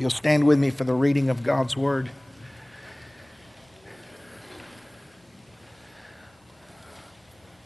You'll stand with me for the reading of God's Word.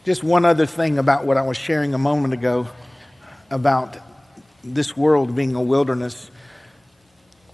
Just one other thing about what I was sharing a moment ago about this world being a wilderness.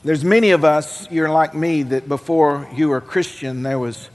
There's many of us, you're like me, that before you were Christian, there was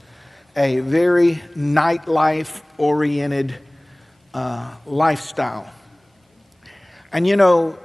a very nightlife oriented uh, lifestyle. And you know,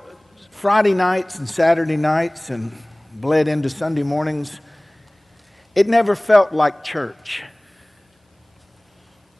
Friday nights and Saturday nights and bled into Sunday mornings, it never felt like church.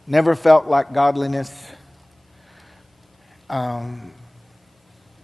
Never felt like godliness. Um,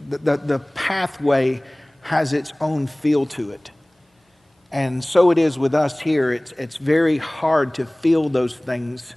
the, the, the pathway has its own feel to it. And so it is with us here. It's, it's very hard to feel those things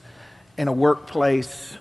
in a workplace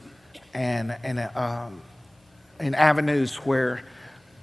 and, and um, in avenues where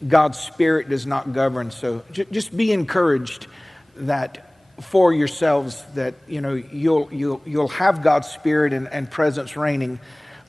God's Spirit does not govern. So just be encouraged that for yourselves that you know you'll, you'll, you'll have God's Spirit and, and presence reigning,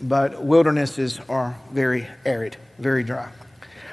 but wildernesses are very arid, very dry.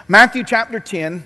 Matthew chapter 10.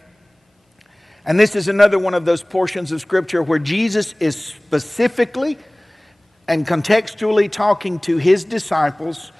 And this is another one of those portions of Scripture where Jesus is specifically and contextually talking to his disciples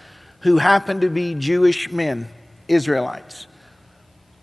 who happen to be Jewish men, Israelites.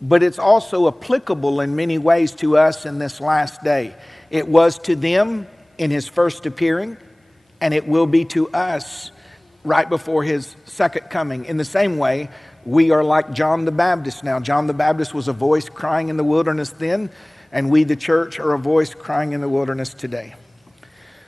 But it's also applicable in many ways to us in this last day. It was to them in his first appearing, and it will be to us right before his second coming. In the same way, we are like John the Baptist now. John the Baptist was a voice crying in the wilderness then, and we, the church, are a voice crying in the wilderness today.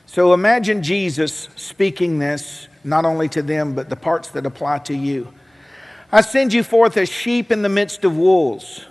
So imagine Jesus speaking this not only to them, but the parts that apply to you. I send you forth as sheep in the midst of wolves.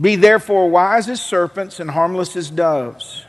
Be therefore wise as serpents and harmless as doves.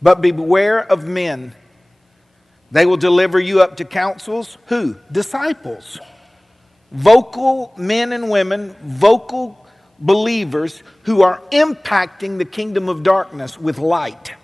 But beware of men. They will deliver you up to councils. Who? Disciples vocal men and women, vocal believers who are impacting the kingdom of darkness with light,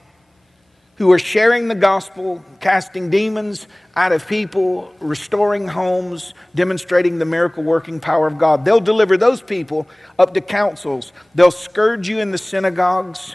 who are sharing the gospel, casting demons out of people, restoring homes, demonstrating the miracle working power of God. They'll deliver those people up to councils. They'll scourge you in the synagogues.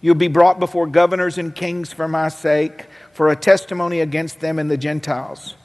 You'll be brought before governors and kings for my sake, for a testimony against them and the Gentiles.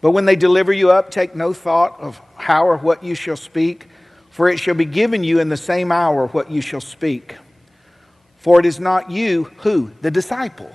But when they deliver you up, take no thought of how or what you shall speak, for it shall be given you in the same hour what you shall speak. For it is not you, who? The disciple,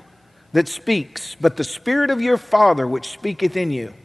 that speaks, but the Spirit of your Father which speaketh in you.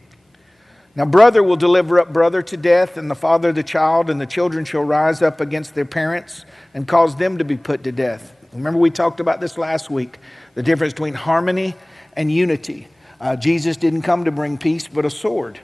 Now, brother will deliver up brother to death, and the father the child, and the children shall rise up against their parents and cause them to be put to death. Remember, we talked about this last week the difference between harmony and unity. Uh, Jesus didn't come to bring peace, but a sword,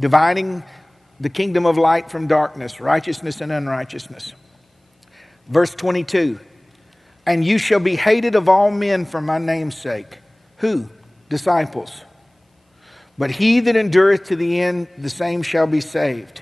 dividing the kingdom of light from darkness, righteousness and unrighteousness. Verse 22 And you shall be hated of all men for my name's sake. Who? Disciples. But he that endureth to the end, the same shall be saved.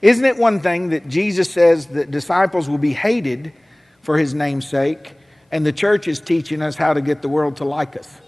Isn't it one thing that Jesus says that disciples will be hated for his name's sake, and the church is teaching us how to get the world to like us?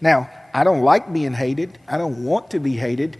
Now, I don't like being hated, I don't want to be hated,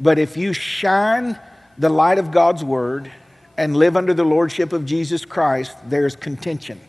but if you shine the light of God's word and live under the lordship of Jesus Christ, there's contention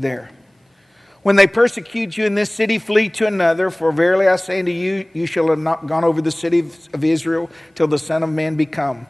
there. When they persecute you in this city, flee to another, for verily I say unto you, you shall have not gone over the city of Israel till the Son of Man be come.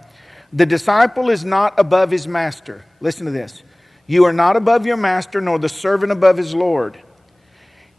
The disciple is not above his master. Listen to this. You are not above your master, nor the servant above his Lord.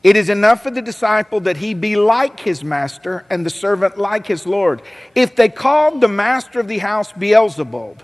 It is enough for the disciple that he be like his master and the servant like his Lord. If they called the master of the house Beelzebub,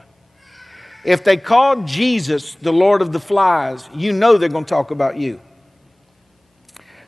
if they called Jesus the Lord of the flies, you know they're going to talk about you.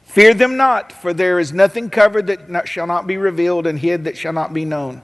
Fear them not, for there is nothing covered that shall not be revealed, and hid that shall not be known.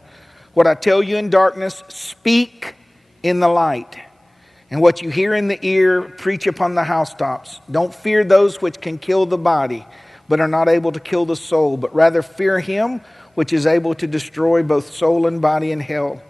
What I tell you in darkness, speak in the light. And what you hear in the ear, preach upon the housetops. Don't fear those which can kill the body, but are not able to kill the soul, but rather fear him which is able to destroy both soul and body in hell.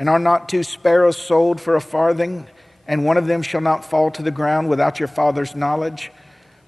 And are not two sparrows sold for a farthing, and one of them shall not fall to the ground without your Father's knowledge?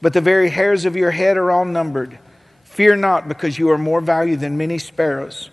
But the very hairs of your head are all numbered. Fear not, because you are more valuable than many sparrows.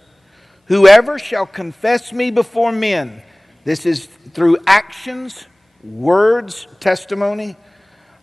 Whoever shall confess me before men, this is through actions words, testimony,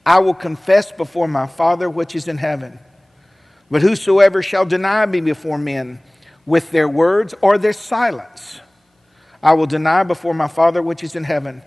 I will confess before my Father which is in heaven. But whosoever shall deny me before men with their words or their silence, I will deny before my Father which is in heaven.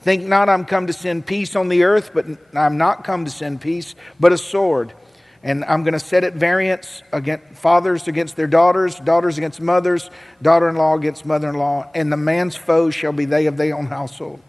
Think not I'm come to send peace on the earth, but I'm not come to send peace, but a sword. And I'm going to set at variance against fathers against their daughters, daughters against mothers, daughter in law against mother in law, and the man's foes shall be they of their own household.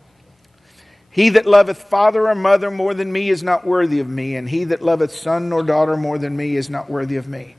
He that loveth father or mother more than me is not worthy of me, and he that loveth son or daughter more than me is not worthy of me.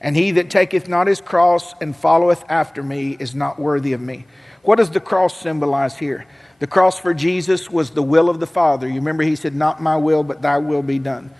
And he that taketh not his cross and followeth after me is not worthy of me. What does the cross symbolize here? The cross for Jesus was the will of the Father. You remember he said, Not my will, but thy will be done.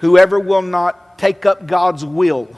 Whoever will not take up God's will,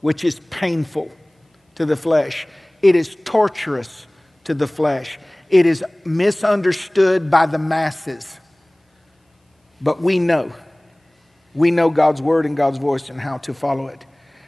which is painful to the flesh, it is torturous to the flesh, it is misunderstood by the masses. But we know. We know God's word and God's voice and how to follow it.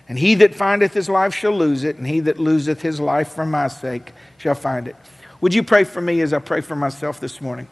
And he that findeth his life shall lose it, and he that loseth his life for my sake shall find it. Would you pray for me as I pray for myself this morning?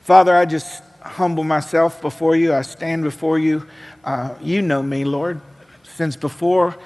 Father, I just humble myself before you. I stand before you. Uh, you know me, Lord. Since before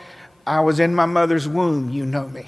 I was in my mother's womb, you know me.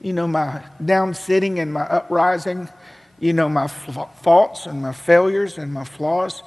You know my down sitting and my uprising. You know my faults and my failures and my flaws.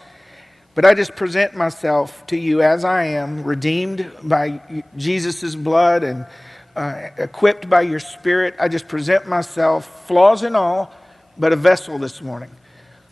But I just present myself to you as I am, redeemed by Jesus' blood and uh, equipped by your spirit. I just present myself, flaws and all, but a vessel this morning.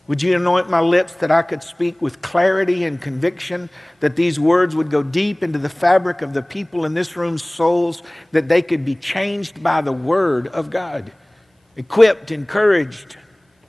Would you anoint my lips that I could speak with clarity and conviction, that these words would go deep into the fabric of the people in this room's souls, that they could be changed by the word of God, equipped, encouraged,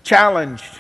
challenged.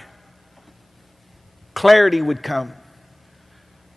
Clarity would come.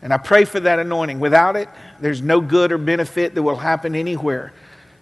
And I pray for that anointing. Without it, there's no good or benefit that will happen anywhere.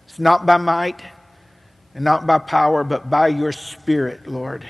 It's not by might and not by power, but by your Spirit, Lord.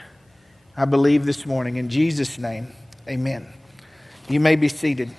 I believe this morning. In Jesus' name, amen. You may be seated.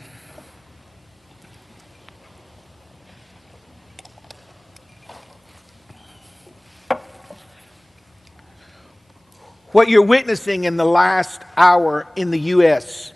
What you're witnessing in the last hour in the U.S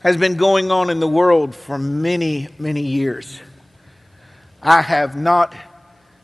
has been going on in the world for many, many years. I have not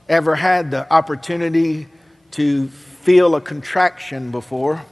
ever had the opportunity to feel a contraction before.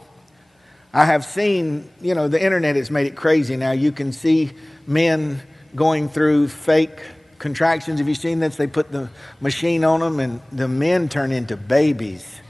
I have seen, you know, the internet has made it crazy now. You can see men going through fake contractions. Have you seen this? They put the machine on them and the men turn into babies.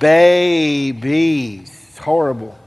Babies. It's horrible.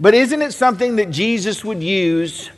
But isn't it something that Jesus would use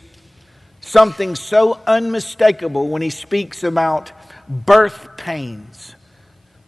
something so unmistakable when he speaks about birth pains?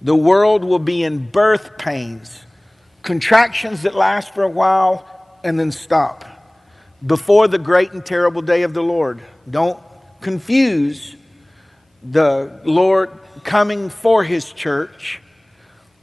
The world will be in birth pains, contractions that last for a while and then stop before the great and terrible day of the Lord. Don't confuse the Lord coming for his church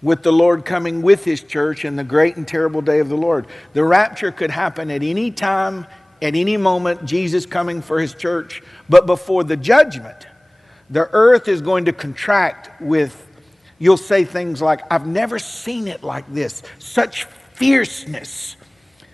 with the Lord coming with his church in the great and terrible day of the Lord. The rapture could happen at any time, at any moment, Jesus coming for his church. But before the judgment, the earth is going to contract with, you'll say things like, I've never seen it like this. Such fierceness,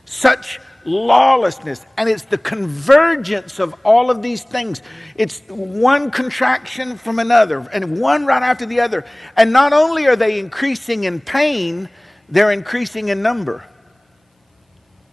such lawlessness. And it's the convergence of all of these things. It's one contraction from another, and one right after the other. And not only are they increasing in pain, they're increasing in number.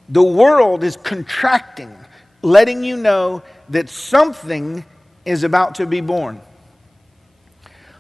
The world is contracting, letting you know that something is about to be born.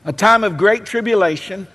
A time of great tribulation,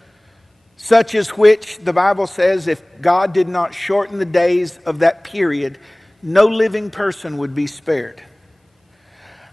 such as which the Bible says if God did not shorten the days of that period, no living person would be spared.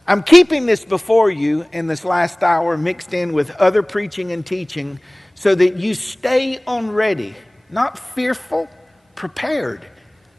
I'm keeping this before you in this last hour, mixed in with other preaching and teaching, so that you stay on ready, not fearful, prepared,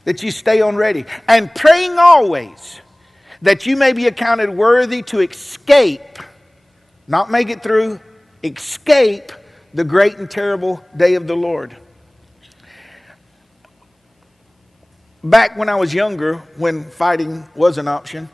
that you stay on ready, and praying always that you may be accounted worthy to escape, not make it through, escape the great and terrible day of the Lord. Back when I was younger, when fighting was an option,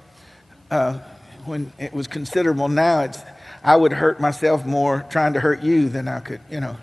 uh, when it was considerable, now it's I would hurt myself more trying to hurt you than I could, you know.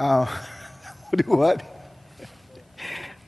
Uh, do what?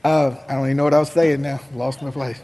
Uh, I don't even know what I was saying now. Lost my place.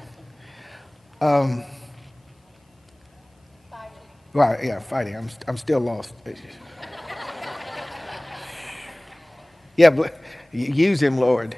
Um, fighting. Well, yeah, fighting. I'm, I'm still lost. Yeah, use him, Lord.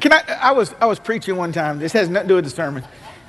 Can I? I was I was preaching one time. This has nothing to do with the sermon.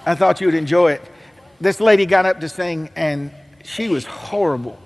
I thought you would enjoy it. This lady got up to sing, and she was horrible.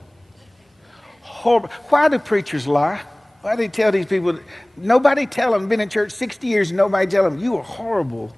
Horrible. Why do preachers lie? Why do they tell these people? Nobody tell them. Been in church sixty years. and Nobody tell them you are horrible.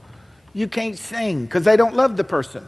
You can't sing because they don't love the person.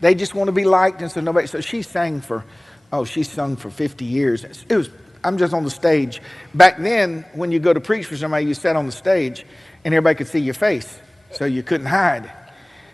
They just want to be liked, and so nobody. So she sang for, oh, she sung for fifty years. It was. I'm just on the stage. Back then, when you go to preach for somebody, you sat on the stage, and everybody could see your face, so you couldn't hide.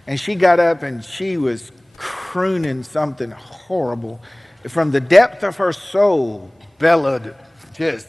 And she got up and she was crooning something horrible. From the depth of her soul, bellowed, just,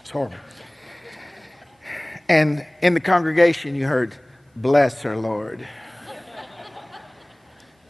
it's horrible. And in the congregation, you heard, Bless her, Lord.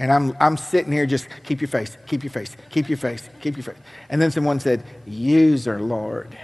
And I'm, I'm sitting here just, keep your face, keep your face, keep your face, keep your face. And then someone said, Use her, Lord.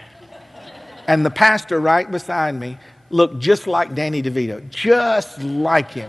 And the pastor right beside me looked just like Danny DeVito, just like him.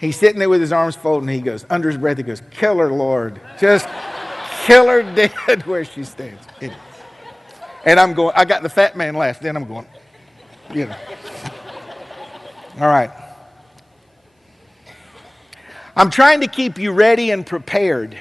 He's sitting there with his arms folded and he goes, under his breath, he goes, Kill her, Lord. Just kill her dead where she stands. And I'm going, I got the fat man laugh. Then I'm going, you know. All right. I'm trying to keep you ready and prepared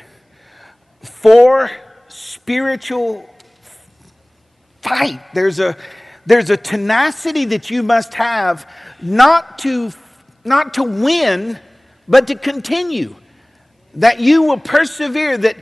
for spiritual fight. There's a there's a tenacity that you must have not to, not to win, but to continue. That you will persevere. That,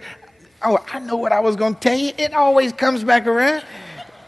oh, I know what I was going to tell you. It always comes back around.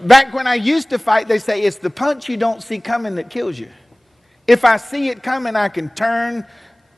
Back when I used to fight, they say it's the punch you don't see coming that kills you. If I see it coming, I can turn,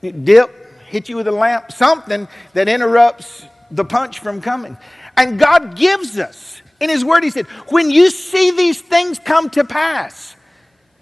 dip, hit you with a lamp, something that interrupts the punch from coming. And God gives us in His Word, He said, when you see these things come to pass,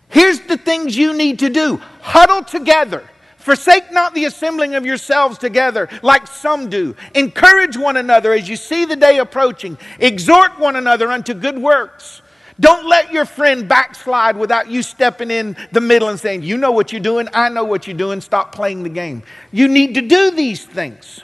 here's the things you need to do huddle together. Forsake not the assembling of yourselves together like some do. Encourage one another as you see the day approaching. Exhort one another unto good works. Don't let your friend backslide without you stepping in the middle and saying, You know what you're doing. I know what you're doing. Stop playing the game. You need to do these things.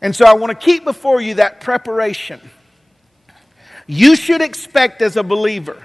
And so I want to keep before you that preparation you should expect as a believer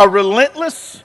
a relentless,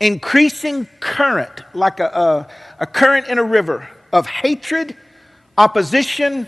increasing current, like a, a, a current in a river of hatred, opposition,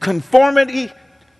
conformity,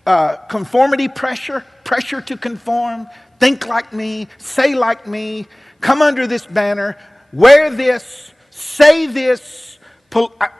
uh, conformity pressure, pressure to conform, think like me, say like me, come under this banner, wear this, say this.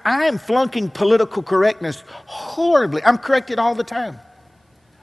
I am flunking political correctness horribly. I'm corrected all the time.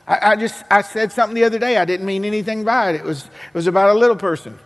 I, I, just I said something the other day. I didn't mean anything by it. It was it was about a little person,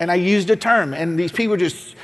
and I used a term, and these people just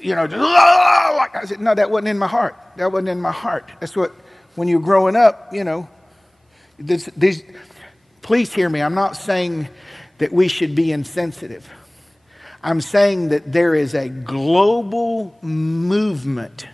you know just, like I said, no, that wasn't in my heart. That wasn't in my heart. That's what when you're growing up, you know. This, these, please hear me. I'm not saying that we should be insensitive. I'm saying that there is a global movement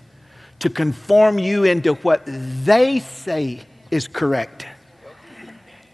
to conform you into what they say is correct.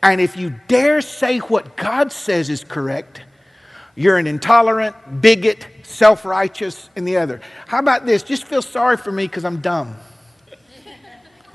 And if you dare say what God says is correct, you're an intolerant, bigot, self righteous, and the other. How about this? Just feel sorry for me because I'm dumb.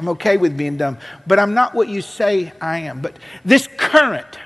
I'm okay with being dumb, but I'm not what you say I am. But this current,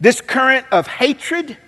this current of hatred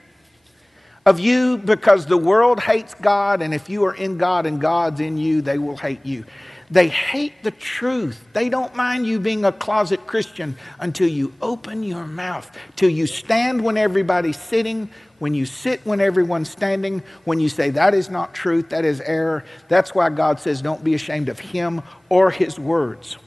of you because the world hates God, and if you are in God and God's in you, they will hate you. They hate the truth. They don't mind you being a closet Christian until you open your mouth, till you stand when everybody's sitting, when you sit when everyone's standing, when you say that is not truth, that is error. That's why God says don't be ashamed of Him or His words.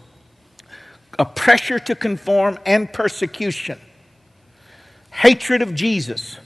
A pressure to conform and persecution, hatred of Jesus,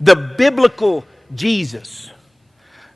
the biblical Jesus,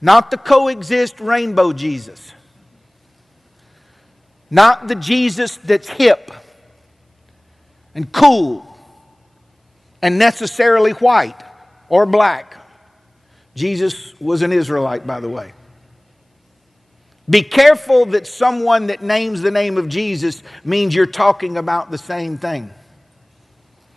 not the coexist rainbow Jesus not the Jesus that's hip and cool and necessarily white or black. Jesus was an Israelite, by the way. Be careful that someone that names the name of Jesus means you're talking about the same thing.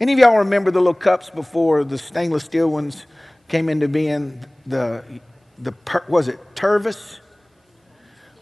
Any of y'all remember the little cups before the stainless steel ones came into being? The, the was it Tervis?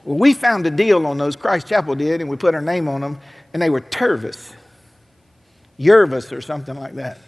Well, we found a deal on those. Christ Chapel did, and we put our name on them, and they were Tervis, Yervis, or something like that.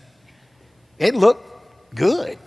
It looked good.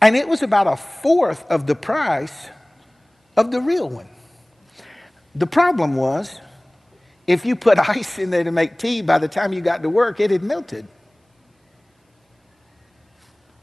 And it was about a fourth of the price of the real one. The problem was, if you put ice in there to make tea, by the time you got to work, it had melted.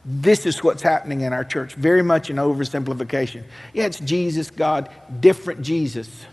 This is what's happening in our church. Very much an oversimplification. Yeah, it's Jesus, God, different Jesus.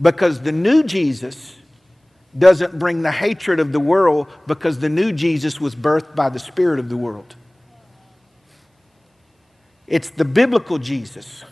Because the new Jesus doesn't bring the hatred of the world because the new Jesus was birthed by the Spirit of the world. It's the biblical Jesus.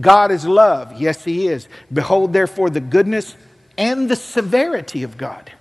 God is love. Yes, He is. Behold, therefore, the goodness and the severity of God.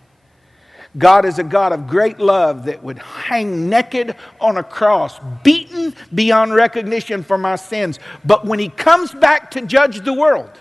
God is a God of great love that would hang naked on a cross, beaten beyond recognition for my sins. But when He comes back to judge the world,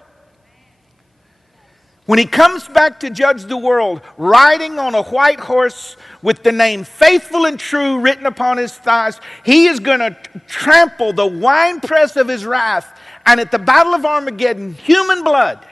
when he comes back to judge the world, riding on a white horse with the name faithful and true written upon his thighs, he is going to trample the winepress of his wrath. And at the Battle of Armageddon, human blood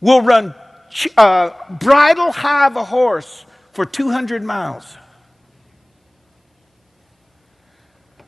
will run uh, bridle high of a horse for 200 miles.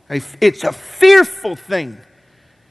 It's a fearful thing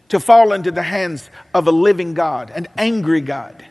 to fall into the hands of a living God, an angry God.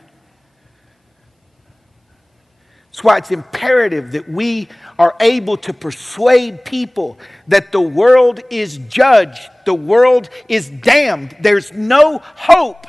That's why it's imperative that we are able to persuade people that the world is judged, the world is damned. There's no hope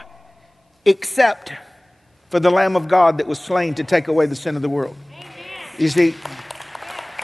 except for the Lamb of God that was slain to take away the sin of the world. You see?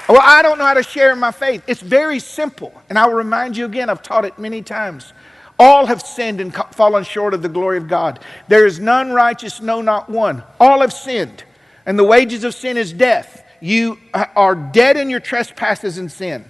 Well, I don't know how to share my faith. It's very simple. And I will remind you again, I've taught it many times. All have sinned and fallen short of the glory of God. There is none righteous, no, not one. All have sinned. And the wages of sin is death. You are dead in your trespasses and sin.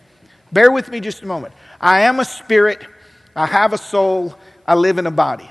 Bear with me just a moment. I am a spirit. I have a soul. I live in a body.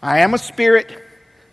I am a spirit.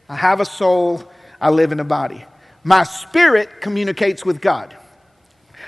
I have a soul. I live in a body. My spirit communicates with God.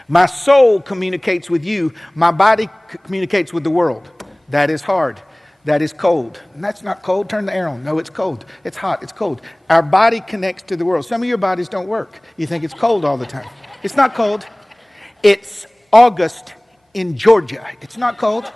My soul communicates with you. My body communicates with the world. That is hard that is cold. And that's not cold. Turn the air on. No, it's cold. It's hot. It's cold. Our body connects to the world. Some of your bodies don't work. You think it's cold all the time. It's not cold. It's August in Georgia. It's not cold.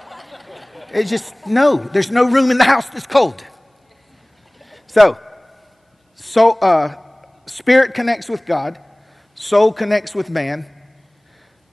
It's just, no, there's no room in the house that's cold. So, so uh, spirit connects with God, soul connects with man,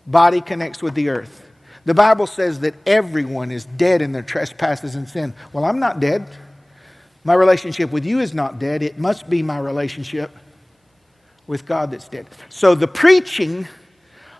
body connects with the earth. The Bible says that everyone is dead in their trespasses and sin. Well, I'm not dead. My relationship with you is not dead. It must be my relationship with God that's dead. So the preaching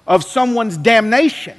of someone's damnation,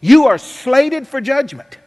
you are slated for judgment,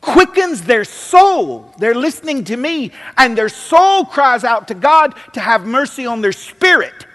quickens their soul. They're listening to me, and their soul cries out to God to have mercy on their spirit.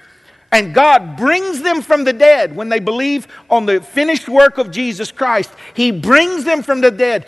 And God brings them from the dead when they believe on the finished work of Jesus Christ. He brings them from the dead,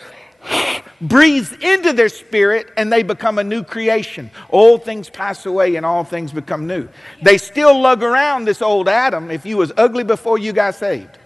breathes into their spirit, and they become a new creation. Old things pass away and all things become new. They still lug around this old Adam if you was ugly before you got saved.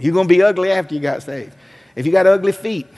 You're going to be ugly after you got saved. If you got ugly feet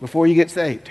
before you get saved.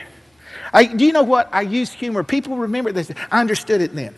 I, do you know what? I use humor. People remember this. I understood it then.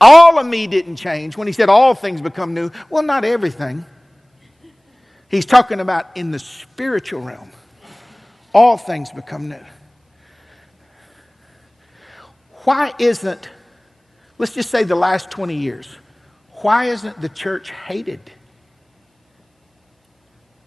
All of me didn't change. When he said all things become new, well, not everything. He's talking about in the spiritual realm. All things become new. Why isn't, let's just say the last 20 years, why isn't the church hated?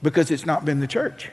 Because it's not been the church.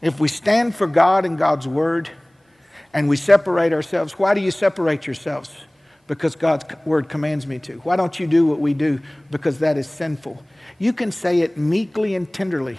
If we stand for God and God's word, and we separate ourselves. Why do you separate yourselves? Because God's word commands me to. Why don't you do what we do? Because that is sinful. You can say it meekly and tenderly,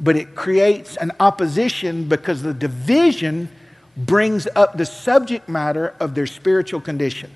but it creates an opposition because the division brings up the subject matter of their spiritual condition.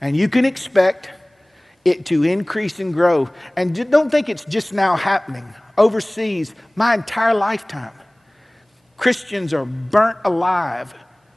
And you can expect it to increase and grow. And don't think it's just now happening. Overseas, my entire lifetime, Christians are burnt alive,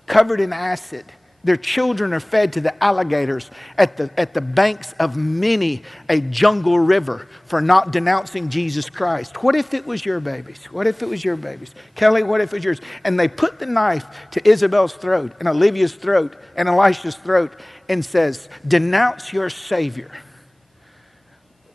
covered in acid, Their children are fed to the alligators at the, at the banks of many a jungle river for not denouncing Jesus Christ. What if it was your babies? What if it was your babies? Kelly, what if it was yours? And they put the knife to Isabel's throat and Olivia's throat and Elisha's throat and says, Denounce your Savior.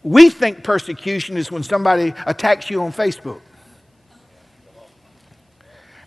We think persecution is when somebody attacks you on Facebook.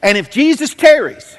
And if Jesus tarries,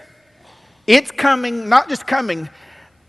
it's coming, not just coming,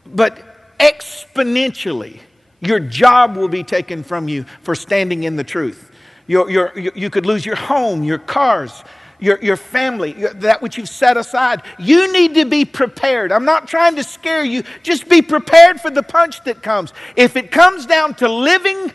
but exponentially. Your job will be taken from you for standing in the truth. Your, your, you could lose your home, your cars, your, your family, that which you've set aside. You need to be prepared. I'm not trying to scare you. Just be prepared for the punch that comes. If it comes down to living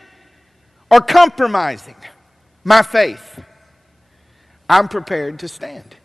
or compromising my faith, I'm prepared to stand.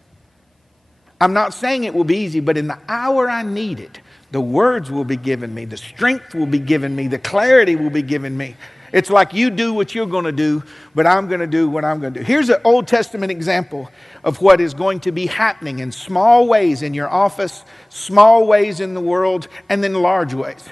I'm not saying it will be easy, but in the hour I need it, the words will be given me, the strength will be given me, the clarity will be given me. It's like you do what you're going to do, but I'm going to do what I'm going to do. Here's an Old Testament example of what is going to be happening in small ways in your office, small ways in the world, and then large ways.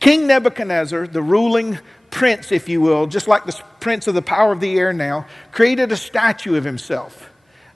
King Nebuchadnezzar, the ruling prince, if you will, just like the prince of the power of the air now, created a statue of himself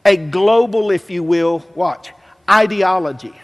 a global, if you will, watch, ideology.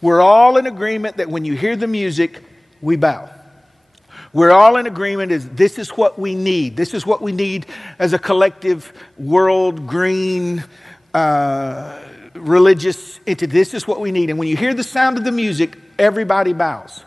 We're all in agreement that when you hear the music, we bow. We're all in agreement is this is what we need. This is what we need as a collective world green uh, religious entity. This is what we need. And when you hear the sound of the music, everybody bows.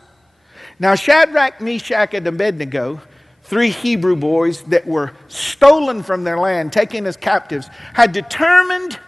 Now Shadrach, Meshach, and Abednego three Hebrew boys that were stolen from their land, taken as captives, had determined,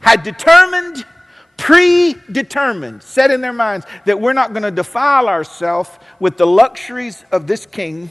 had determined, predetermined, set in their minds that we're not going to defile ourselves with the luxuries of this king.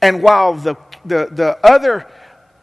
And while the, the, the other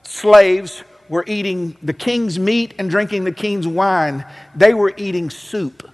slaves were eating the king's meat and drinking the king's wine, they were eating soup.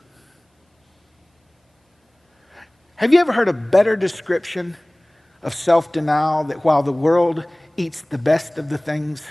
Have you ever heard a better description of self denial that while the world eats the best of the things,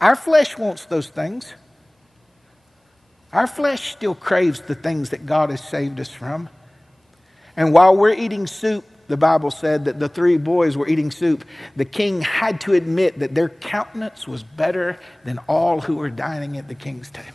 our flesh wants those things. Our flesh still craves the things that God has saved us from. And while we're eating soup, the Bible said that the three boys were eating soup. The king had to admit that their countenance was better than all who were dining at the king's table.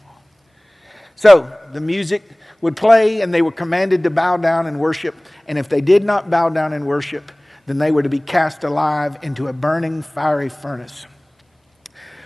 So the music would play, and they were commanded to bow down and worship. And if they did not bow down and worship, then they were to be cast alive into a burning fiery furnace.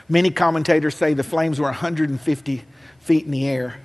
Many commentators say the flames were 150 feet in the air.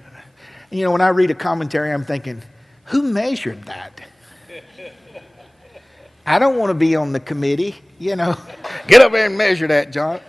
And, you know, when I read a commentary, I'm thinking, who measured that? I don't want to be on the committee, you know. Get up there and measure that, John.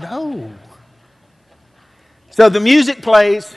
No. So the music plays,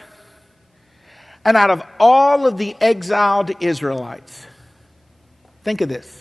and out of all of the exiled Israelites, think of this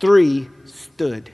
three stood.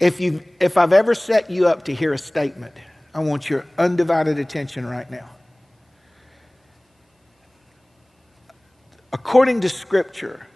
If, you if I've ever set you up to hear a statement, I want your undivided attention right now. According to Scripture,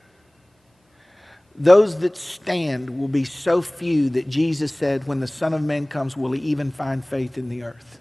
those that stand will be so few that Jesus said, When the Son of Man comes, will he even find faith in the earth?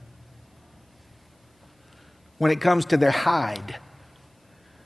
When it comes to their hide,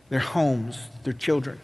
their homes, their children.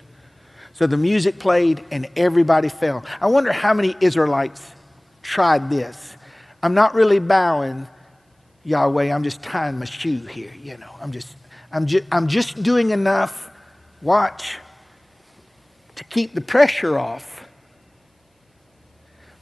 So the music played and everybody fell. I wonder how many Israelites tried this. I'm not really bowing, Yahweh. I'm just tying my shoe here. You know, I'm just, I'm just, I'm just doing enough. Watch to keep the pressure off.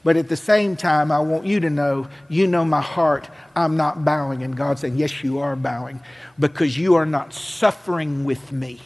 But at the same time, I want you to know, you know my heart, I'm not bowing. And God said, Yes, you are bowing because you are not suffering with me.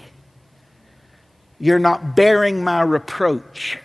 You're not bearing my reproach.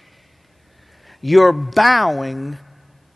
Your bowing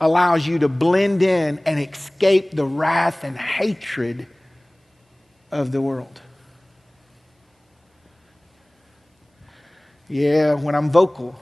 allows you to blend in and escape the wrath and hatred of the world. Yeah, when I'm vocal,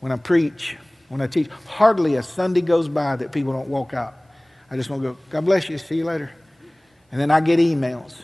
when I preach, when I teach, hardly a Sunday goes by that people don't walk out. I just want to go, God bless you, see you later. And then I get emails,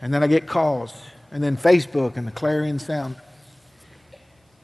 and then I get calls, and then Facebook and the Clarion Sound.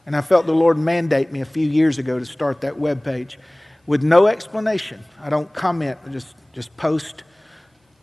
And I felt the Lord mandate me a few years ago to start that web page with no explanation. I don't comment, I just, just post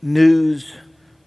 news,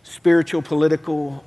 spiritual, political,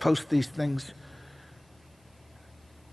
post these things.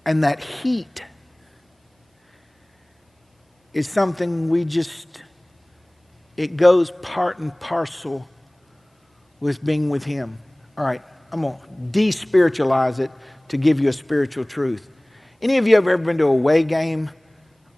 And that heat is something we just, it goes part and parcel with being with Him. All right, I'm going to de-spiritualize it to give you a spiritual truth. Any of you have ever been to a away game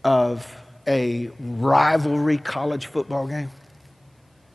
of a rivalry college football game?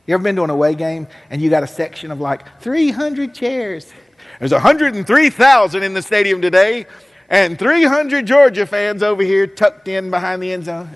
You ever been to an away game and you got a section of like 300 chairs? There's 103,000 in the stadium today and 300 Georgia fans over here tucked in behind the end zone.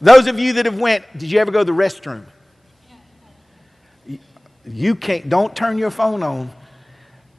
Those of you that have went, did you ever go to the restroom? You can't, don't turn your phone on.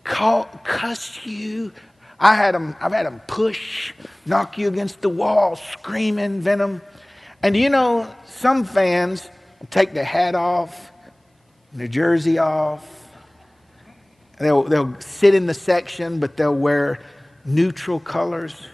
Call, cuss you. I had them, I've had them push, knock you against the wall, screaming venom. And you know, some fans take their hat off, their jersey off. They'll, they'll sit in the section, but they'll wear neutral colors.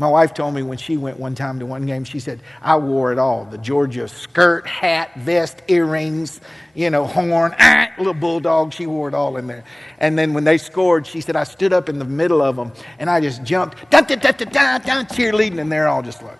My wife told me when she went one time to one game, she said, I wore it all the Georgia skirt, hat, vest, earrings, you know, horn, ah, little bulldog. She wore it all in there. And then when they scored, she said, I stood up in the middle of them and I just jumped, da, da, da, da, da, cheerleading, and they're all just like,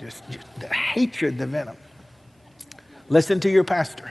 just, just the hatred, the venom. Listen to your pastor.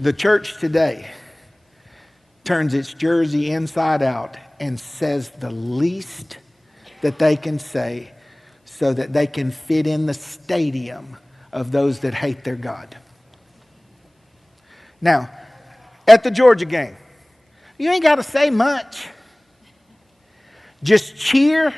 The church today turns its jersey inside out and says the least that they can say so that they can fit in the stadium of those that hate their God. Now, at the Georgia game, you ain't got to say much. Just cheer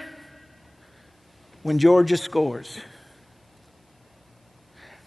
when Georgia scores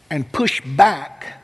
and push back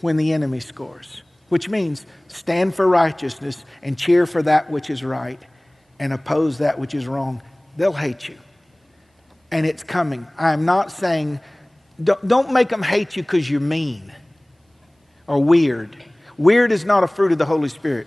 when the enemy scores which means stand for righteousness and cheer for that which is right and oppose that which is wrong, they'll hate you. And it's coming. I'm not saying, don't, don't make them hate you because you're mean or weird. Weird is not a fruit of the Holy Spirit.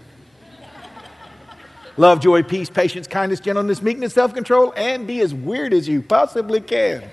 Love, joy, peace, patience, kindness, gentleness, meekness, self control, and be as weird as you possibly can.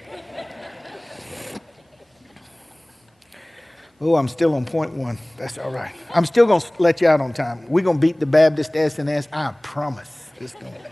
Oh, I'm still on point one. That's all right. I'm still going to let you out on time. We're going to beat the Baptist S and S. I promise. It's going to.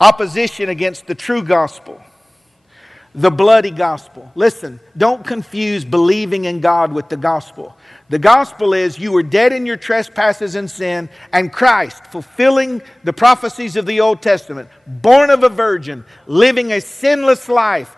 Opposition against the true gospel, the bloody gospel. Listen, don't confuse believing in God with the gospel. The gospel is you were dead in your trespasses and sin, and Christ, fulfilling the prophecies of the Old Testament, born of a virgin, living a sinless life,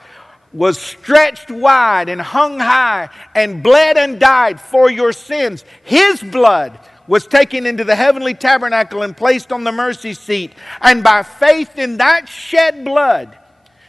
was stretched wide and hung high and bled and died for your sins. His blood was taken into the heavenly tabernacle and placed on the mercy seat. And by faith in that shed blood,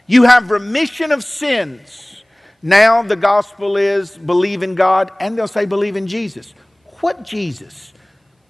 you have remission of sins. Now the gospel is believe in God, and they'll say believe in Jesus. What Jesus?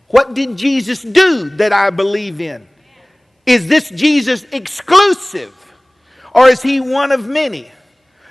What did Jesus do that I believe in? Is this Jesus exclusive? Or is he one of many?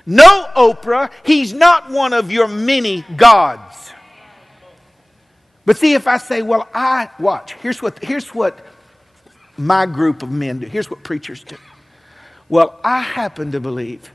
No, Oprah, he's not one of your many gods. But see, if I say, well, I, watch, here's what, here's what my group of men do, here's what preachers do. Well, I happen to believe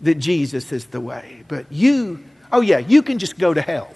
that Jesus is the way, but you, oh yeah, you can just go to hell.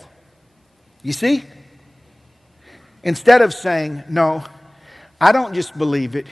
You see? Instead of saying, no, I don't just believe it,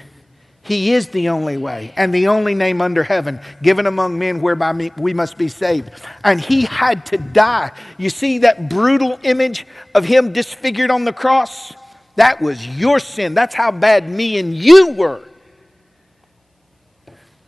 he is the only way and the only name under heaven given among men whereby we must be saved. And he had to die. You see that brutal image of him disfigured on the cross? That was your sin. That's how bad me and you were.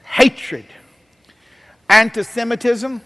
Hatred, anti Semitism.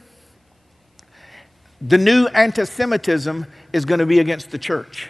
The new anti Semitism is going to be against the church.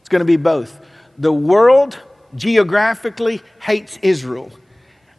It's going to be both. The world geographically hates Israel,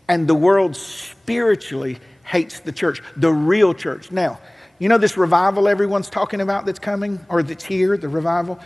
and the world spiritually hates the church, the real church. Now, you know this revival everyone's talking about that's coming or that's here, the revival?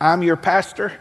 I'm your pastor,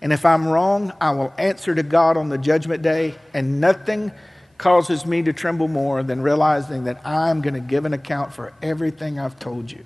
and if I'm wrong, I will answer to God on the judgment day, and nothing causes me to tremble more than realizing that I'm going to give an account for everything I've told you.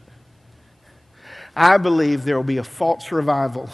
I believe there will be a false revival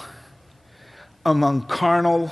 among carnal,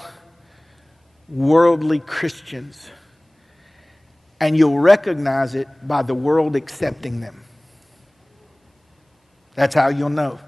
worldly Christians. and you'll recognize it by the world accepting them. That's how you'll know.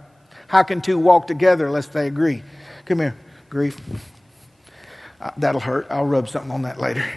How can two walk together unless they agree? Come here, grief. Uh, that'll hurt. I'll rub something on that later.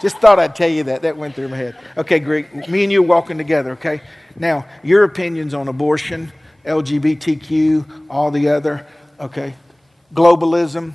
Just thought I'd tell you that. That went through my head. Okay, Greg, me and you walking together, okay? Now, your opinions on abortion, LGBTQ, all the other, okay? Globalism,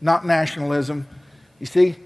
not nationalism. You see?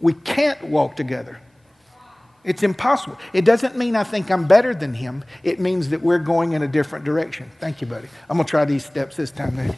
We can't walk together. It's impossible. It doesn't mean I think I'm better than him. It means that we're going in a different direction. Thank you, buddy. I'm going to try these steps this time.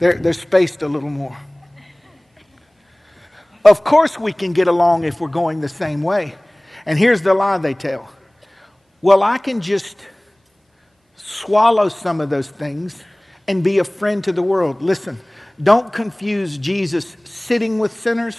they're, they're spaced a little more. Of course, we can get along if we're going the same way. And here's the lie they tell well, I can just swallow some of those things and be a friend to the world. Listen, don't confuse Jesus sitting with sinners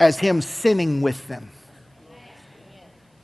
as him sinning with them.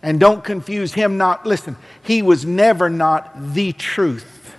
And don't confuse him not, listen, he was never not the truth.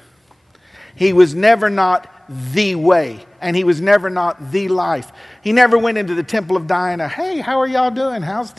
He was never not the way, and he was never not the life. He never went into the temple of Diana. Hey, how are y'all doing? How's,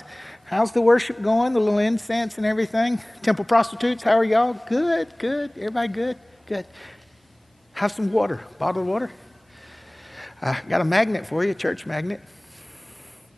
how's the worship going? The little incense and everything? Temple prostitutes, how are y'all? Good, good. Everybody good? Good. Have some water, bottle of water. I got a magnet for you, church magnet.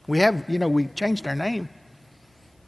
We have, you know, we changed our name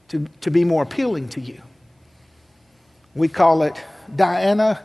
to, to be more appealing to you. We call it Diana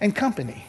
and Company.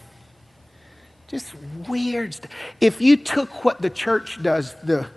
Just weird stuff. If you took what the church does, the,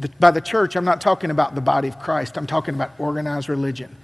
the, by the church, I'm not talking about the body of Christ, I'm talking about organized religion,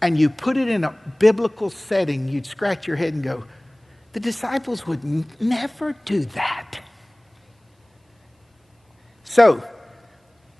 and you put it in a biblical setting, you'd scratch your head and go, the disciples would n- never do that. So,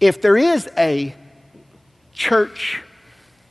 if there is a church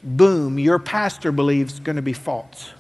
boom, your pastor believes is going to be false.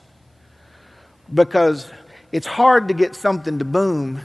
Because it's hard to get something to boom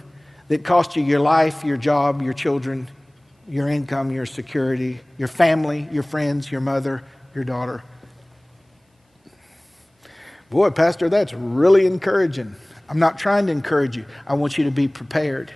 that costs you your life, your job, your children, your income, your security, your family, your friends, your mother, your daughter. Boy, Pastor, that's really encouraging. I'm not trying to encourage you. I want you to be prepared.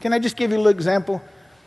Can I just give you a little example?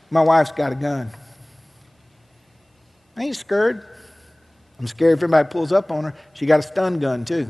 My wife's got a gun. I ain't scared. I'm scared if anybody pulls up on her. She got a stun gun, too.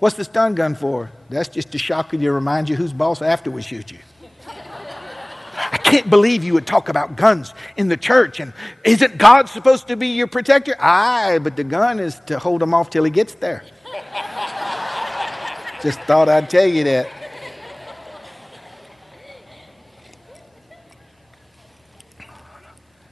What's the stun gun for? That's just to shock you to remind you who's boss after we shoot you. Can't believe you would talk about guns in the church. And isn't God supposed to be your protector? Aye, but the gun is to hold him off till he gets there. Just thought I'd tell you that.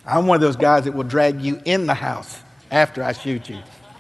I'm one of those guys that will drag you in the house after I shoot you.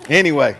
Anyway.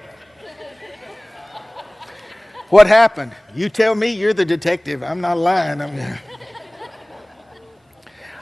What happened? You tell me you're the detective. I'm not lying. I'm...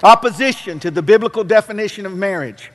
Opposition to the biblical definition of marriage.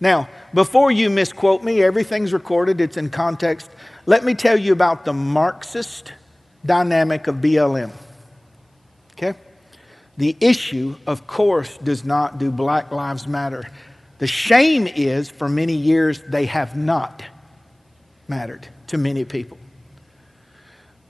Now, before you misquote me, everything's recorded, it's in context. Let me tell you about the Marxist dynamic of BLM. Okay? The issue, of course, does not do Black Lives Matter. The shame is, for many years, they have not mattered to many people.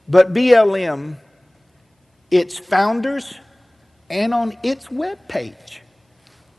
But BLM, its founders, and on its webpage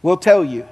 will tell you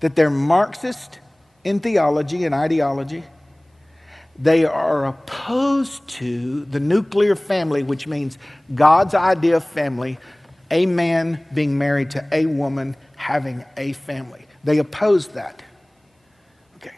that they're Marxist in theology and ideology. They are opposed to the nuclear family, which means God's idea of family, a man being married to a woman having a family. They oppose that. Okay.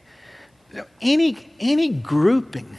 Any, any grouping,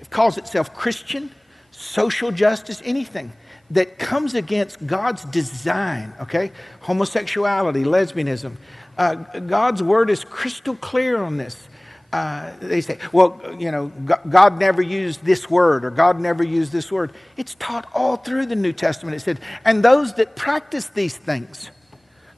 it calls itself Christian, social justice, anything that comes against God's design, okay? Homosexuality, lesbianism. Uh, God's word is crystal clear on this. Uh, they say, well, you know, God never used this word or God never used this word. It's taught all through the New Testament. It said, and those that practice these things,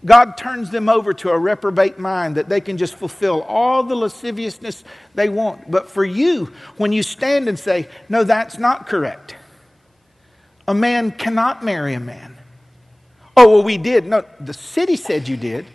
God turns them over to a reprobate mind that they can just fulfill all the lasciviousness they want. But for you, when you stand and say, no, that's not correct, a man cannot marry a man. Oh, well, we did. No, the city said you did.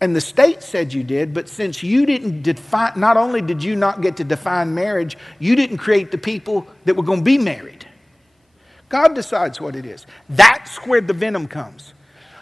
And the state said you did, but since you didn't define, not only did you not get to define marriage, you didn't create the people that were going to be married. God decides what it is. That's where the venom comes.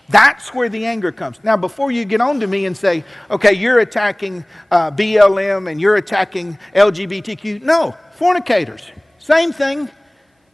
That's where the anger comes. Now, before you get on to me and say, okay, you're attacking uh, BLM and you're attacking LGBTQ, no, fornicators, same thing.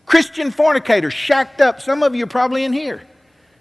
Christian fornicators, shacked up. Some of you are probably in here.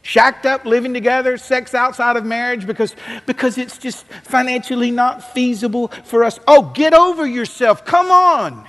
Shacked up, living together, sex outside of marriage because, because it's just financially not feasible for us. Oh, get over yourself. Come on.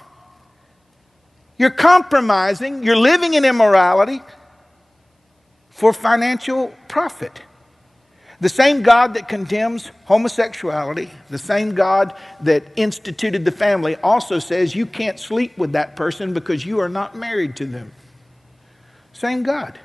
You're compromising, you're living in immorality for financial profit. The same God that condemns homosexuality, the same God that instituted the family, also says you can't sleep with that person because you are not married to them. Same God.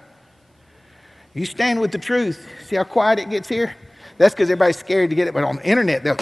You stand with the truth. See how quiet it gets here? That's because everybody's scared to get it, but on the internet, they'll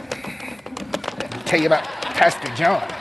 tell you about Pastor John.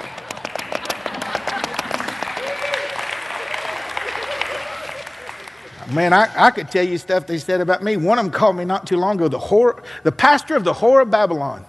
Man, I, I could tell you stuff they said about me. One of them called me not too long ago the, whore, the pastor of the whore of Babylon.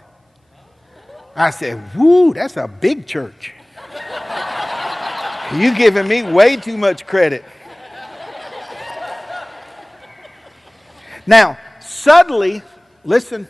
I said, Woo, that's a big church. you giving me way too much credit. Now, subtly, listen,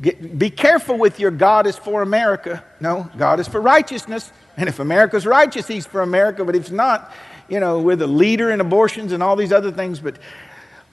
get, be careful with your God is for America. No, God is for righteousness. And if America's righteous, He's for America. But if not, you know, we're the leader in abortions and all these other things. But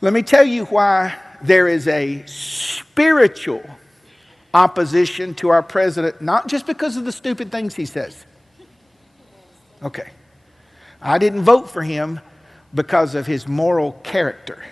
let me tell you why there is a spiritual opposition to our president, not just because of the stupid things he says. Okay. I didn't vote for him because of his moral character.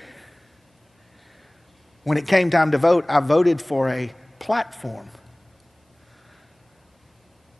When it came time to vote, I voted for a platform.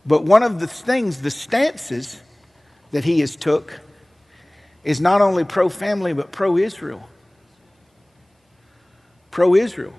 But one of the things, the stances that he has took is not only pro family, but pro Israel. Pro Israel.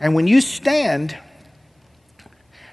And when you stand,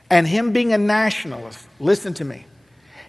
and him being a nationalist, listen to me,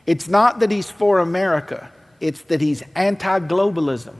it's not that he's for America, it's that he's anti globalism.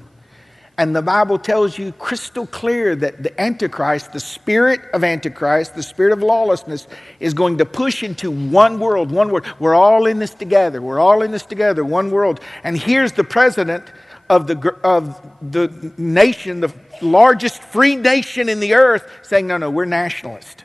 And the Bible tells you crystal clear that the Antichrist, the spirit of Antichrist, the spirit of lawlessness, is going to push into one world, one world. We're all in this together. We're all in this together, one world. And here's the president of the, of the nation, the largest free nation in the earth, saying, no, no, we're nationalist.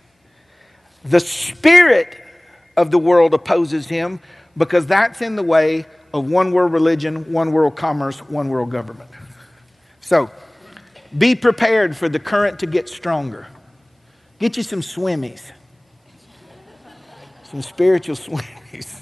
The spirit of the world opposes him because that's in the way of one world religion, one world commerce, one world government. So be prepared for the current to get stronger. Get you some swimmies, some spiritual swimmies.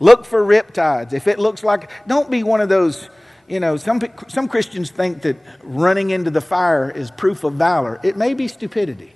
Look for riptides. If it looks like, don't be one of those, you know, some, some Christians think that running into the fire is proof of valor. It may be stupidity.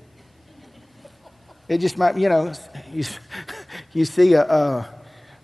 It just might, you know, you, you see a, a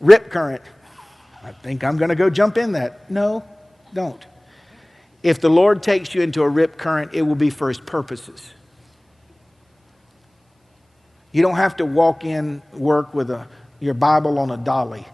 rip current. I think I'm going to go jump in that. No, don't. If the Lord takes you into a rip current, it will be for his purposes. You don't have to walk in work with a, your Bible on a dolly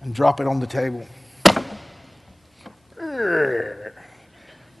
and drop it on the table.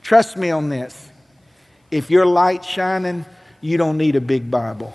Trust me on this. If your light's shining, you don't need a big Bible.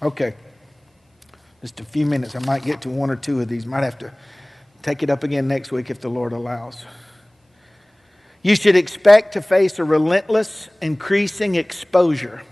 Okay. Just a few minutes. I might get to one or two of these. Might have to Take it up again next week if the Lord allows. You should expect to face a relentless, increasing exposure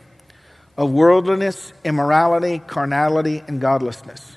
of worldliness, immorality, carnality, and godlessness.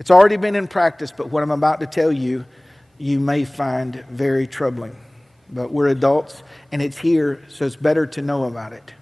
It's already been in practice, but what I'm about to tell you, you may find very troubling. But we're adults, and it's here, so it's better to know about it.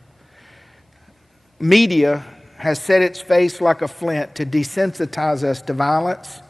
Media has set its face like a flint to desensitize us to violence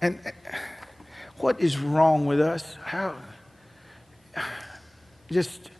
and uh, what is wrong with us? How? Just,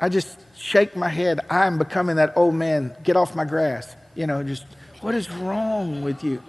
I just shake my head. I'm becoming that old man. Get off my grass. You know, just, what is wrong with you?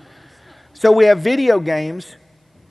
So we have video games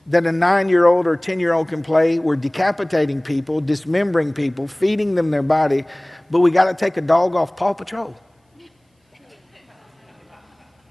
that a nine year old or 10 year old can play. We're decapitating people, dismembering people, feeding them their body, but we got to take a dog off Paw Patrol.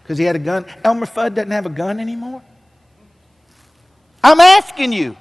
Because he had a gun. Elmer Fudd doesn't have a gun anymore. I'm asking you.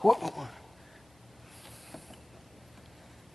What,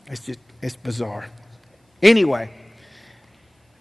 It's just, it's bizarre. Anyway,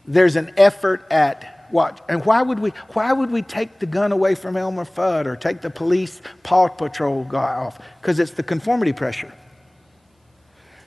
there's an effort at watch. And why would we, why would we take the gun away from Elmer Fudd or take the police Paw Patrol guy off? Because it's the conformity pressure.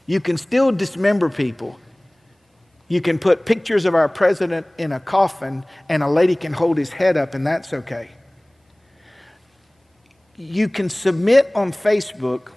You can still dismember people. You can put pictures of our president in a coffin and a lady can hold his head up, and that's okay. You can submit on Facebook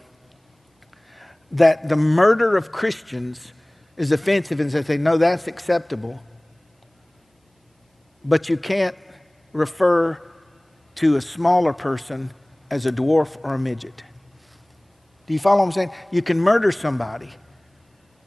that the murder of Christians is offensive and say, no, that's acceptable. But you can't refer to a smaller person as a dwarf or a midget. Do you follow what I'm saying? You can murder somebody,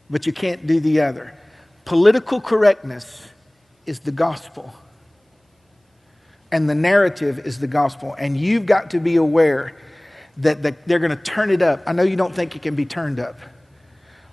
but you can't do the other. Political correctness is the gospel, and the narrative is the gospel. And you've got to be aware that the, they're going to turn it up. I know you don't think it can be turned up,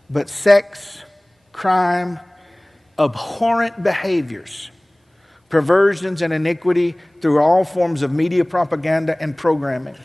but sex, crime, abhorrent behaviors, perversions, and iniquity through all forms of media propaganda and programming,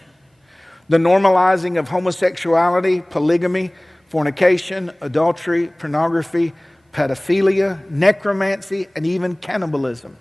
the normalizing of homosexuality, polygamy, fornication, adultery, pornography, pedophilia, necromancy, and even cannibalism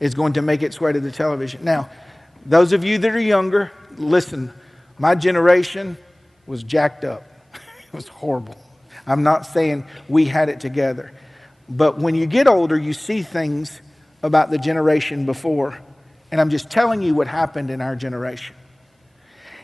is going to make its way to the television. Now, those of you that are younger, listen my generation was jacked up. it was horrible. I'm not saying we had it together. But when you get older, you see things about the generation before. And I'm just telling you what happened in our generation.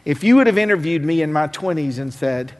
If you would have interviewed me in my 20s and said,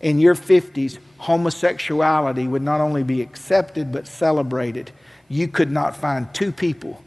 in your 50s, homosexuality would not only be accepted but celebrated, you could not find two people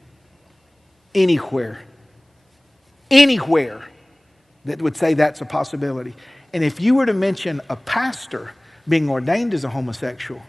anywhere, anywhere that would say that's a possibility. And if you were to mention a pastor being ordained as a homosexual,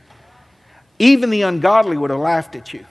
even the ungodly would have laughed at you.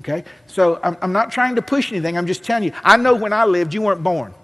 Okay? So I'm, I'm, not trying to push anything. I'm just telling you. I know when I lived, you weren't born.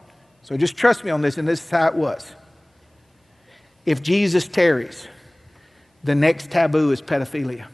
So just trust me on this, and this is how it was. If Jesus tarries, the next taboo is pedophilia.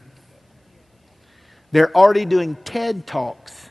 They're already doing TED Talks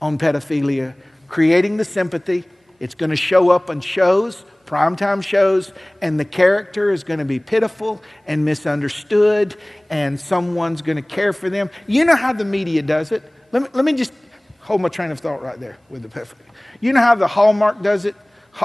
on pedophilia, creating the sympathy, it's going to show up on shows, primetime shows, and the character is going to be pitiful and misunderstood, and someone's going to care for them. You know how the media does it. Let me, let me just hold my train of thought right there with the perfect. You know how the Hallmark does it?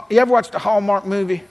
You ever watched a Hallmark movie?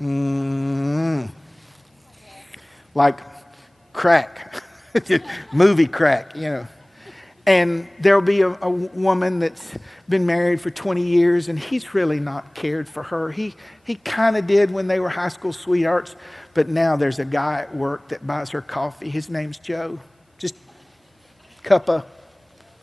Mm, like crack, movie crack, you know. And there'll be a, a, woman that's been married for 20 years, and he's really not cared for her. He, he kind of did when they were high school sweethearts, but now there's a guy at work that buys her coffee. His name's Joe. Just cup of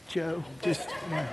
Joe. Just, yeah.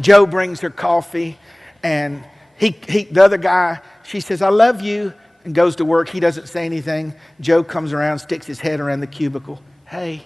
Joe brings her coffee, and he, he, the other guy, she says, I love you, and goes to work. He doesn't say anything. Joe comes around, sticks his head around the cubicle. Hey,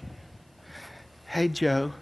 Hey, Joe.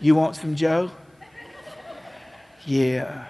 You want some Joe? Yeah.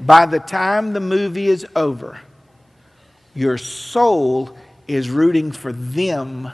By the time the movie is over, your soul is rooting for them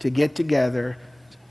to get together,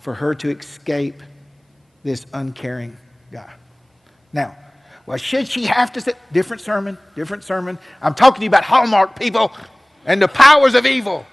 for her to escape this uncaring guy. Now, well, should she have to say, different sermon, different sermon? I'm talking to you about Hallmark people and the powers of evil.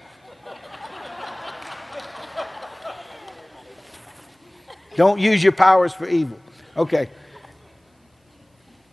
Don't use your powers for evil. Okay.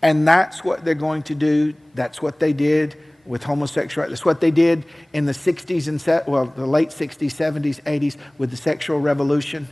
And that's what they're going to do. That's what they did with homosexuality. That's what they did in the 60s and, well, the late 60s, 70s, 80s with the sexual revolution.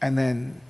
And then,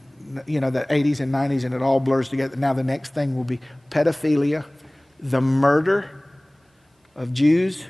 you know, the 80s and 90s, and it all blurs together. Now the next thing will be pedophilia, the murder of Jews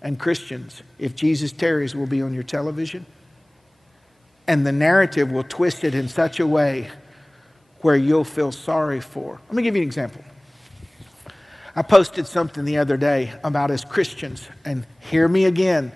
and Christians. If Jesus tarries, will be on your television. And the narrative will twist it in such a way where you'll feel sorry for. Let me give you an example. I posted something the other day about as Christians, and hear me again.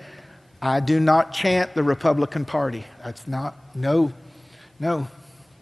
I do not chant the Republican Party. That's not, no, no,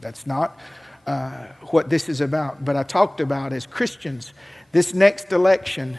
that's not uh, what this is about. But I talked about as Christians, this next election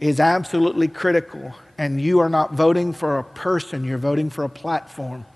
is absolutely critical. And you are not voting for a person, you're voting for a platform.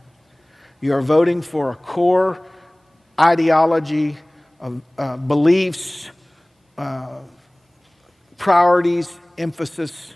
You're voting for a core ideology, of uh, beliefs, uh, priorities, emphasis,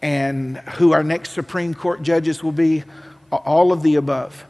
and who our next Supreme Court judges will be, all of the above.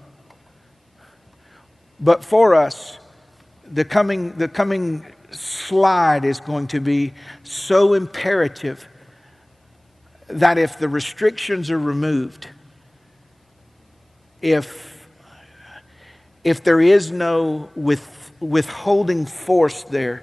But for us, the coming, the coming slide is going to be so imperative that if the restrictions are removed, if, if there is no with, withholding force there,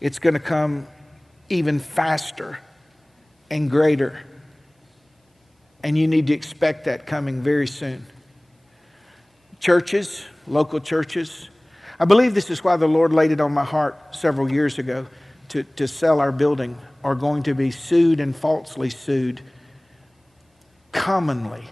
it's going to come even faster and greater. And you need to expect that coming very soon. Churches, local churches, I believe this is why the Lord laid it on my heart several years ago to, to sell our building, are going to be sued and falsely sued commonly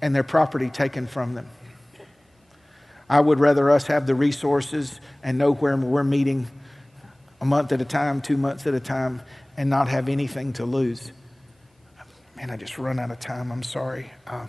and their property taken from them. I would rather us have the resources and know where we're meeting a month at a time, two months at a time, and not have anything to lose. Man, I just run out of time. I'm sorry. Um,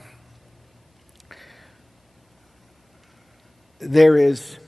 there is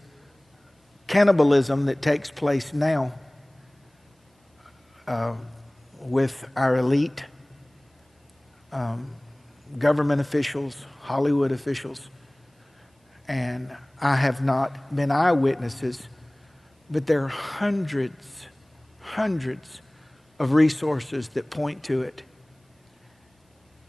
cannibalism that takes place now uh, with our elite um, government officials, Hollywood officials, and I have not been eyewitnesses, but there are hundreds, hundreds of resources that point to it.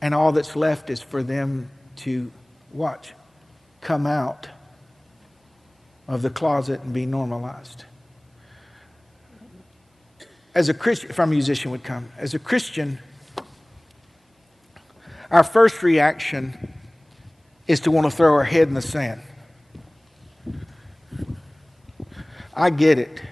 And all that's left is for them to watch, come out of the closet and be normalized. As a Christian, if our musician would come, as a Christian, our first reaction is to want to throw our head in the sand. I get it.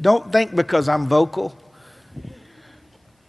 Don't think because I'm vocal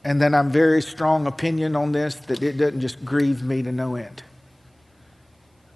and then I'm very strong opinion on this that it doesn't just grieve me to no end.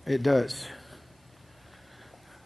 It does.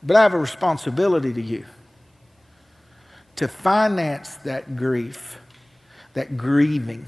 But I have a responsibility to you to finance that grief, that grieving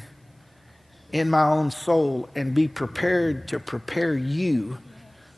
in my own soul, and be prepared to prepare you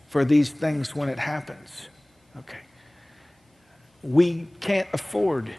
for these things when it happens. Okay. We can't afford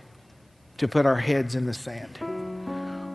to put our heads in the sand.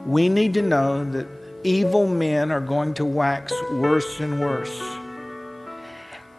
We need to know that evil men are going to wax worse and worse.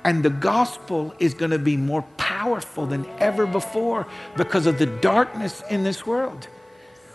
And the gospel is going to be more powerful than ever before because of the darkness in this world.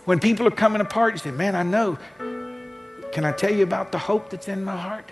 When people are coming apart, you say, Man, I know. Can I tell you about the hope that's in my heart?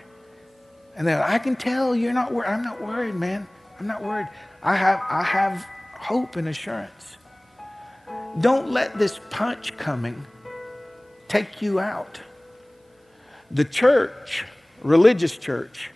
And then I can tell you're not worried. I'm not worried, man. I'm not worried. I have, I have hope and assurance. Don't let this punch coming take you out. The church, religious church,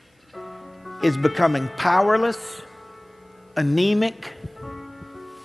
is becoming powerless, anemic,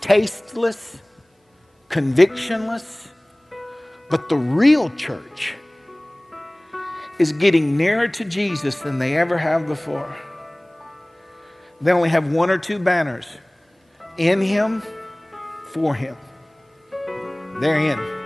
tasteless, convictionless. But the real church is getting nearer to Jesus than they ever have before. They only have one or two banners in Him, for Him. They're in.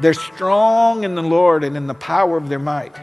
They're strong in the Lord and in the power of their might.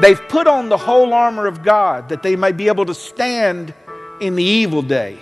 They've put on the whole armor of God that they may be able to stand in the evil day.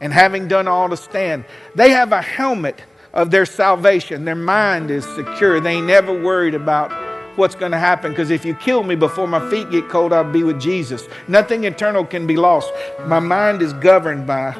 And having done all to stand, they have a helmet of their salvation. Their mind is secure. They ain't never worried about what's going to happen because if you kill me before my feet get cold, I'll be with Jesus. Nothing eternal can be lost. My mind is governed by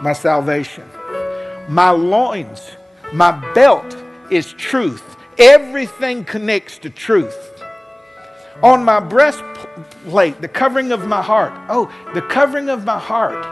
my salvation. My loins, my belt is truth. Everything connects to truth. On my breastplate, the covering of my heart. Oh, the covering of my heart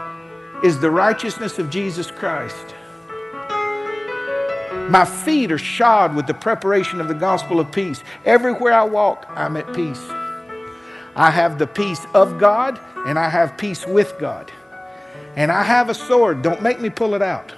is the righteousness of Jesus Christ. My feet are shod with the preparation of the gospel of peace. Everywhere I walk, I'm at peace. I have the peace of God and I have peace with God. And I have a sword. Don't make me pull it out.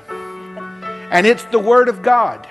And it's the Word of God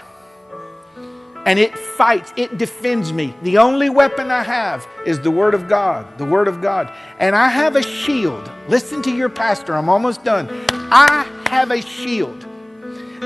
and it fights, it defends me. The only weapon I have is the Word of God, the Word of God. And I have a shield. Listen to your pastor, I'm almost done. I have a shield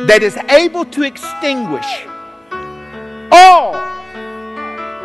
that is able to extinguish all,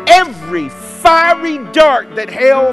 every fiery dart that hell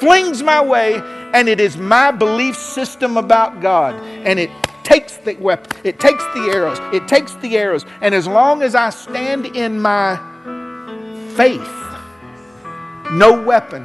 flings my way, and it is my belief system about God. And it takes the weapon, it takes the arrows, it takes the arrows. And as long as I stand in my faith, no weapon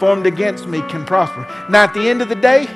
formed against me can prosper. Now, at the end of the day,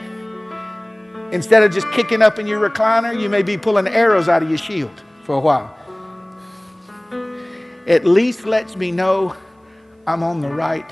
instead of just kicking up in your recliner, you may be pulling arrows out of your shield for a while. At least lets me know I'm on the right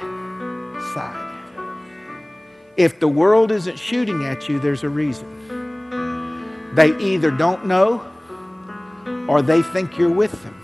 side. If the world isn't shooting at you, there's a reason. They either don't know or they think you're with them.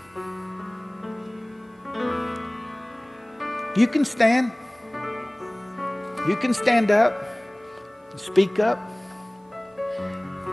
You can stand. You can stand up, speak up.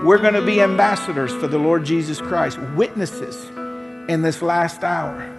We're going to be ambassadors for the Lord Jesus Christ, witnesses in this last hour.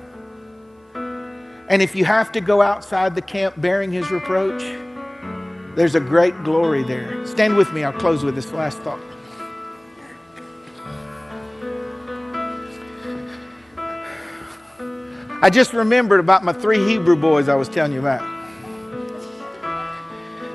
And if you have to go outside the camp bearing his reproach, there's a great glory there. Stand with me. I'll close with this last thought. I just remembered about my three Hebrew boys I was telling you about.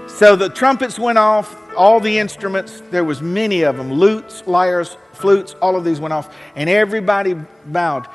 So the trumpets went off, all the instruments, there was many of them, lutes, lyres, flutes, all of these went off, and everybody bowed.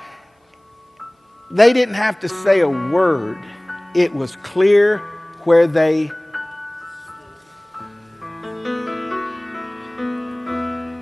They didn't have to say a word. It was clear where they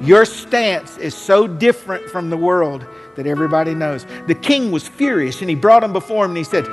Your stance is so different from the world that everybody knows. The king was furious and he brought them before him and he said,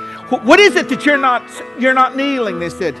What is it that you're not, you're not kneeling? They said,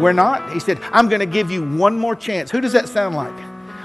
We're not. He said, I'm going to give you one more chance. Who does that sound like?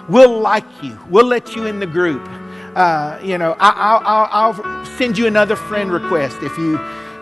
We'll like you, we'll let you in the group. Uh, you know, I, will send you another friend request if you,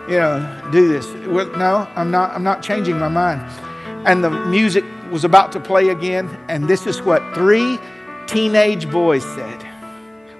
you know, do this. Well, no, I'm not. I'm not changing my mind. And the music was about to play again, and this is what three teenage boys said.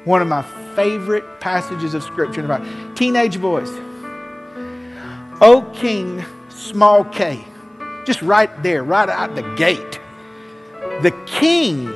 One of my favorite passages of scripture about teenage boys. O King, small k. Just right there, right out the gate. The king,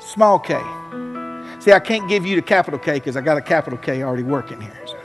small k. See, I can't give you the capital K because I got a capital K already working here. So.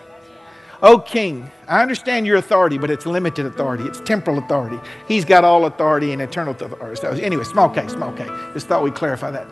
O king, I understand your authority, but it's limited authority. It's temporal authority. He's got all authority and eternal authority. So, anyway, small k, small k. Just thought we'd clarify that.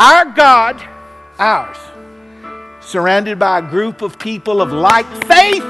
Our God, ours, surrounded by a group of people of like faith.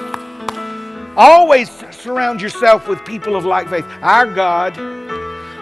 Always surround yourself with people of like faith. Our God,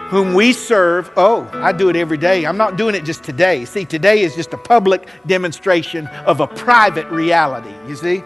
whom we serve, oh, I do it every day. I'm not doing it just today. See, today is just a public demonstration of a private reality. You see?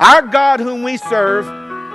Our God, whom we serve,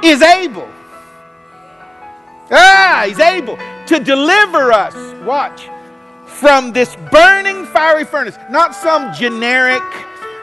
is able. Ah, He's able to deliver us. Watch from this burning fiery furnace, not some generic,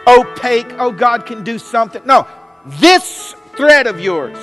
opaque, oh, God can do something. No, this threat of yours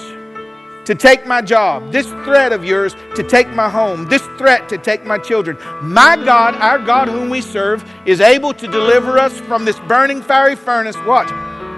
to take my job, this threat of yours to take my home, this threat to take my children. My God, our God whom we serve, is able to deliver us from this burning fiery furnace. Watch.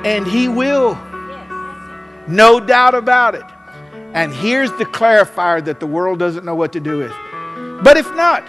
And He will. No doubt about it. And here's the clarifier that the world doesn't know what to do with. But if not,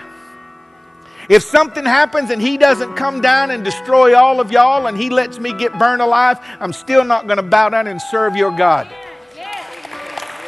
if something happens and he doesn't come down and destroy all of y'all and he lets me get burned alive, I'm still not going to bow down and serve your God.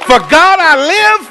For God I live,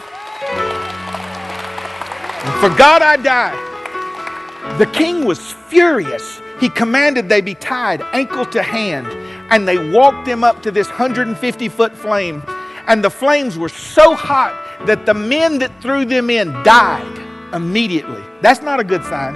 and for God I die. The king was furious. He commanded they be tied ankle to hand, and they walked them up to this 150 foot flame. And the flames were so hot that the men that threw them in died immediately. That's not a good sign.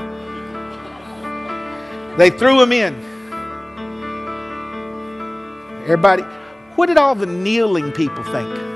They threw him in. Everybody, what did all the kneeling people think?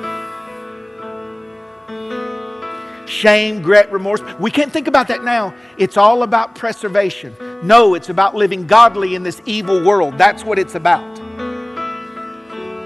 Shame, regret, remorse. We can't think about that now. It's all about preservation. No, it's about living godly in this evil world. That's what it's about.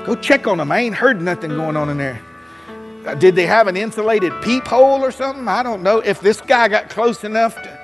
Go check on them. I ain't heard nothing going on in there. Did they have an insulated peephole or something? I don't know. If this guy got close enough to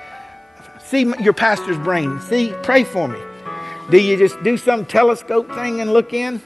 see your pastor's brain, see, pray for me. Do you just do some telescope thing and look in?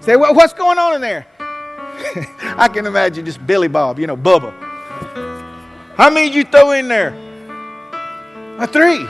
Say, well, what's going on in there? I can imagine just Billy Bob, you know, Bubba. How many you throw in there? A three.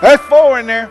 There's four in there.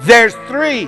There's three.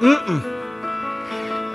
Mm-mm.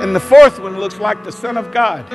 And the fourth one looks like the Son of God.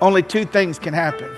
only two things can happen.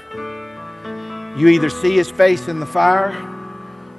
You either see his face in the fire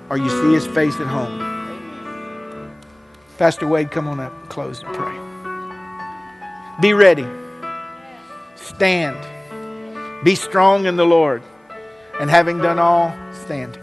or you see his face at home. Pastor Wade, come on up, close and pray. Be ready. Stand. Be strong in the Lord. And having done all, stand.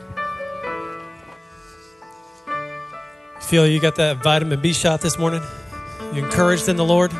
Feel you got that vitamin B shot this morning? You encouraged in the Lord?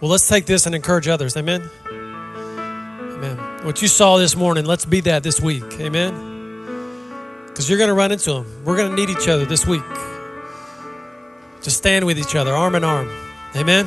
Well, let's take this and encourage others. Amen. Amen. What you saw this morning, let's be that this week. Amen. Because you're going to run into them. We're going to need each other this week. To stand with each other, arm in arm. Amen.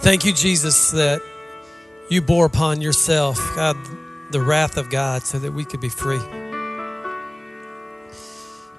Thank you, Jesus, that you bore upon yourself, God, the wrath of God so that we could be free.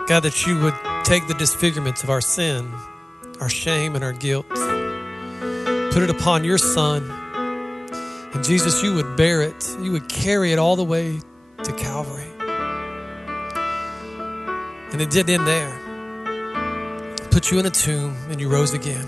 God, that you would take the disfigurements of our sin, our shame, and our guilt, put it upon your Son. And Jesus, you would bear it, you would carry it all the way to Calvary. And it did end there. Put you in a tomb, and you rose again,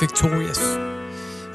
victorious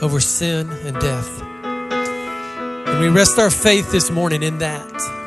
over sin and death. And we rest our faith this morning in that.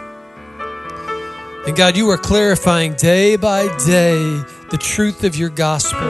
And God, you are clarifying day by day the truth of your gospel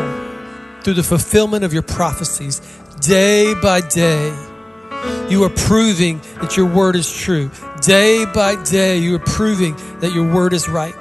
through the fulfillment of your prophecies. Day by day, you are proving that your word is true. Day by day, you are proving that your word is right.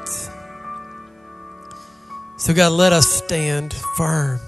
So, God, let us stand firm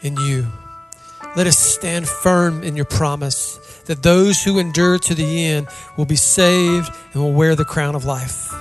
in you. Let us stand firm in your promise that those who endure to the end will be saved and will wear the crown of life.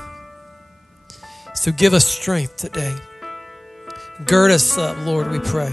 So give us strength today. Gird us up, Lord, we pray.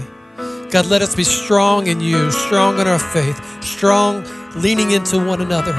God, let us be strong in you, strong in our faith, strong leaning into one another.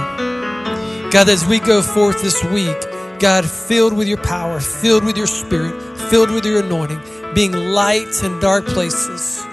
God, as we go forth this week, God, filled with your power, filled with your spirit, filled with your anointing, being light in dark places.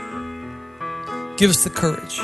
Give us the courage.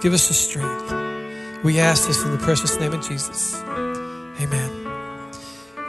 Give us the strength. We ask this in the precious name of Jesus. Amen.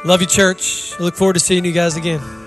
Love you, church. I look forward to seeing you guys again.